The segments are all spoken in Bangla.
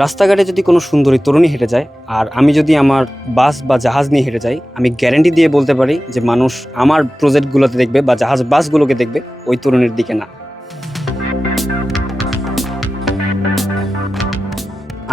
রাস্তাঘাটে যদি কোনো সুন্দরী তরুণী হেঁটে যায়, আর আমি যদি আমার বাস বা জাহাজ নিয়ে হেঁটে যাই, আমি গ্যারেন্টি দিয়ে বলতে পারি যে মানুষ আমার প্রজেক্টগুলোতে দেখবে বা জাহাজ বাসগুলোকে দেখবে, ওই তরুণীর দিকে না।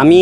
আমি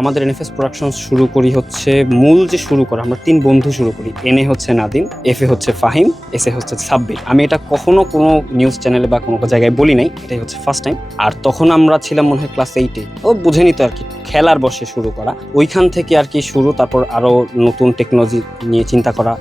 আমাদের এনএফএস প্রোডাকশন শুরু করি হচ্ছে, মূল যে শুরু করা, আমরা তিন বন্ধু শুরু করি। এন এ হচ্ছে নাদিম এফ এ হচ্ছে ফাহিম এস এ হচ্ছে সাব্বির। আমি এটা কখনো কোনো নিউজ চ্যানেলে বা কোনো জায়গায় বলি নাই, এটাই হচ্ছে ফার্স্ট টাইম আর তখন আমরা ছিলাম মনে হয় ক্লাস এইটে ও বুঝে নিত আর কি, খেলার বসে শুরু করা। ওইখান থেকে আর কি শুরু, তারপর আরও নতুন টেকনোলজি নিয়ে চিন্তা করা।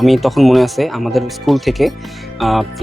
আমি তখন মনে আছে, আমাদের স্কুল থেকে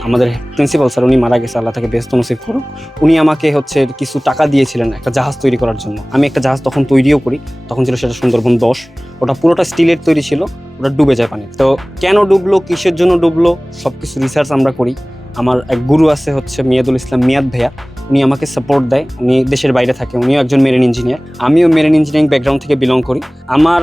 আমাদের প্রিন্সিপাল স্যার উনি মারা গেছে, আল্লাহ তাকে ব্যস্ত নসিব করুক। উনি আমাকে হচ্ছে কিছু টাকা দিয়েছিলেন একটা জাহাজ তৈরি করার জন্য। আমি একটা জাহাজ তখন তৈরিও করি, তখন ছিল সেটা সুন্দরবন দশ। ওটা পুরোটা স্টিলের তৈরি ছিল, ওটা ডুবে যায় পানি তো কেন ডুবলো, কিসের জন্য ডুবলো সব কিছু রিসার্চ আমরা করি। আমার এক গুরু আছে হচ্ছে মিয়াদুল ইসলাম মিয়াদ ভাইয়া। উনি আমাকে সাপোর্ট দেয়, উনি দেশের বাইরে থাকে, উনিও একজন মেরিন ইঞ্জিনিয়ার আমিও মেরিন ইঞ্জিনিয়ারিং ব্যাকগ্রাউন্ড থেকে বিলং করি। আমার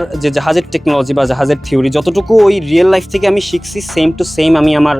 যে জাহাজের টেকনোলজি বা জাহাজের থিওরি যতটুকু ওই রিয়েল লাইফ থেকে আমি শিখছি সেম টু সেম আমি আমার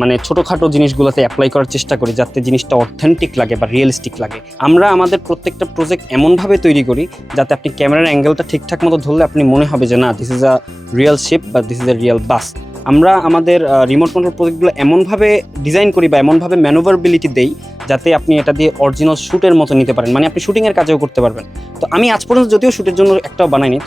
মানে ছোটোখাটো জিনিসগুলোতে অ্যাপ্লাই করার চেষ্টা করি, যাতে জিনিসটা অথেন্টিক লাগে বা রিয়েলিস্টিক লাগে। আমরা আমাদের প্রত্যেকটা প্রজেক্ট এমনভাবে তৈরি করি, যাতে আপনি ক্যামেরার অ্যাঙ্গেলটা ঠিকঠাক মতো ধরলে আপনি মনে হবে যে, না this is a real ship বা this is a real bus আমরা আমাদের রিমোট কন্ট্রোল প্রজেক্টগুলো এমনভাবে ডিজাইন করি বা এমনভাবে ম্যানোভারবিলিটি দেই যাতে আপনি এটা দিয়ে অরিজিনাল শ্যুটের মতো নিতে পারেন। মানে আপনি শ্যুটিংয়ের কাজেও করতে পারবেন। তো আমি আজ পর্যন্ত যদিও শ্যুটের জন্য একটাও বানাইনি,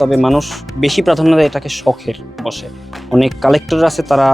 তবে মানুষ বেশি প্রাধান্য দেয় এটাকে শখের বসে। অনেক কালেক্টর আছে তারা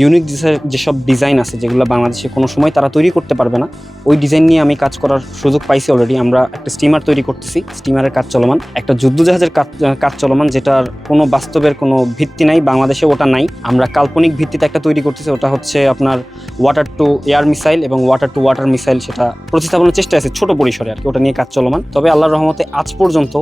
ইউনিক যেসব ডিজাইন আছে, যেগুলো বাংলাদেশে কোনো সময় তারা তৈরি করতে পারবে না, ওই ডিজাইন নিয়ে আমি কাজ করার সুযোগ পাইছি অলরেডি আমরা একটা স্টিমার তৈরি করতেছি স্টিমারের কাজ চলমান। একটা যুদ্ধ জাহাজের কাজ কাজ চলমান, যেটার কোনো বাস্তবের কোনো ভিত্তি নাই, বাংলাদেশে ওটা নাই। আমরা কাল্পনিক ভিত্তিতে একটা তৈরি করতেছি, ওটা হচ্ছে আপনার ওয়াটার টু এয়ার মিসাইল এবং ওয়াটার টু ওয়াটার মিসাইল সেটা প্রতিস্থাপনের চেষ্টা আছে ছোট পরিসরে আর কি, ওটা নিয়ে কাজ চলমান। তবে আল্লাহর রহমতে আজ পর্যন্ত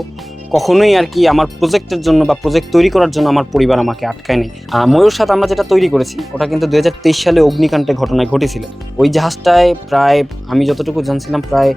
কখনোই আর কি আমার প্রজেক্টের জন্য বা প্রজেক্ট তৈরি করার জন্য আমার পরিবার আমাকে আটকায় নেই। ময়ূর সাথে আমরা যেটা তৈরি করেছি, ওটা কিন্তু দুই হাজার তেইশ সালে অগ্নিকাণ্ডে ঘটনায় ঘটেছিল। ওই জাহাজটায় প্রায়, আমি যতটুকু জানছিলাম, প্রায়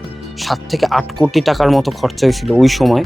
সাত থেকে আট কোটি টাকার মতো খরচা হয়েছিল ওই সময়।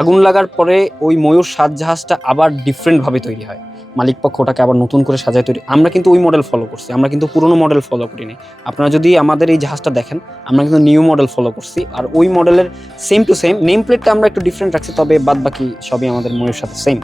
আগুন লাগার পরে ওই ময়ূর সাত জাহাজটা আবার ডিফারেন্টভাবে তৈরি হয়। মালিক পক্ষ ওটাকে আবার নতুন করে সাজায় তৈরি। আমরা কিন্তু ওই মডেল ফলো করছি। আমরা কিন্তু পুরনো মডেল ফলো করিনি। আপনারা যদি আমাদের এই জাহাজটা দেখেন, আমরা কিন্তু নিউ মডেল ফলো করছি। আর ওই মডেলের সেম টু সেম নেম প্লেটটা আমরা একটু ডিফারেন্ট রাখছি, তবে বাদ বাকি সবই আমাদের মনের সাথে সেম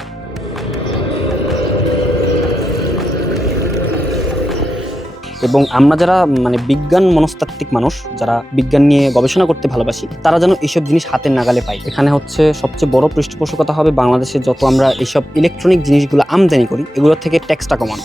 এবং আমরা যারা মানে বিজ্ঞান মনস্তাত্ত্বিক মানুষ, যারা বিজ্ঞান নিয়ে গবেষণা করতে ভালোবাসি, তারা যেন এইসব জিনিস হাতের নাগালে পাই এখানে হচ্ছে সবচেয়ে বড় পৃষ্ঠপোষকতা হবে বাংলাদেশে যত আমরা এইসব ইলেকট্রনিক জিনিসগুলো আমদানি করি, এগুলোর থেকে ট্যাক্সটা কমানো।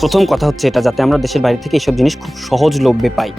প্রথম কথা হচ্ছে এটা, যাতে আমরা দেশের বাইরে থেকে এইসব জিনিস খুব সহজলভ্যে পাই।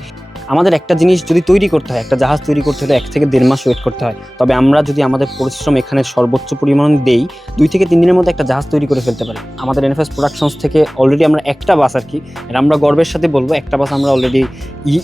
আমাদের একটা জিনিস যদি তৈরি করতে হয়, একটা জাহাজ তৈরি করতে হলে এক থেকে দেড় মাস ওয়েট করতে হয়। তবে আমরা যদি আমাদের পরিশ্রম এখানে সর্বোচ্চ পরিমাণ দেই, দুই থেকে তিন দিনের মধ্যে একটা জাহাজ তৈরি করে ফেলতে পারি। আমাদের এনএফএস প্রোডাকশনস থেকে অলরেডি আমরা একটা বাস আর কি আমরা গর্বের সাথে বলব, একটা বাস আমরা অলরেডি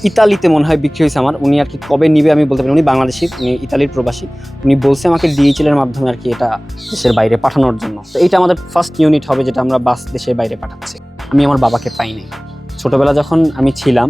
ইতালিতে মনে হয় বিক্রি হয়েছে আমার। উনি আর কি কবে নিবে আমি বলতে পারি উনি বাংলাদেশি, উনি ইতালির প্রবাসী। উনি বলছে আমাকে ডিএইচএল এর মাধ্যমে আর কি এটা দেশের বাইরে পাঠানোর জন্য। তো এইটা আমাদের ফার্স্ট ইউনিট হবে যেটা আমরা বাস দেশের বাইরে পাঠাচ্ছি। আমি আমার বাবাকে পাইনি ছোটোবেলা যখন আমি ছিলাম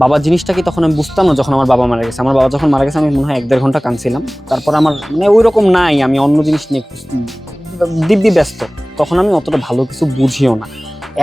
বাবার জিনিসটা কি তখন আমি বুঝতাম না যখন আমার বাবা মারা গেছে। আমার বাবা যখন মারা গেছে, আমি মনে হয় এক দেড় ঘণ্টা কাঁদছিলাম। তারপর আমার মানে ওই রকম নাই, আমি অন্য জিনিস নিয়ে দিব্যি ব্যস্ত। তখন আমি অতটা ভালো কিছু বুঝিও না।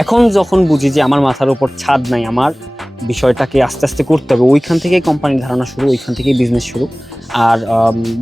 এখন যখন বুঝি যে আমার মাথার উপর ছাদ নাই, আমার বিষয়টাকে আস্তে আস্তে করতে হবে, ওইখান থেকেই কোম্পানির ধারণা শুরু, ওইখান থেকেই বিজনেস শুরু। আর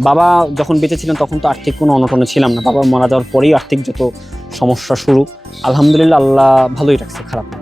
বাবা যখন বেঁচে ছিলেন, তখন তো আর্থিক কোনো অনটনে ছিলাম না। বাবা মারা যাওয়ার পরেই আর্থিক যত সমস্যা শুরু, আলহামদুলিল্লাহ আল্লাহ ভালোই রাখছে, খারাপ না।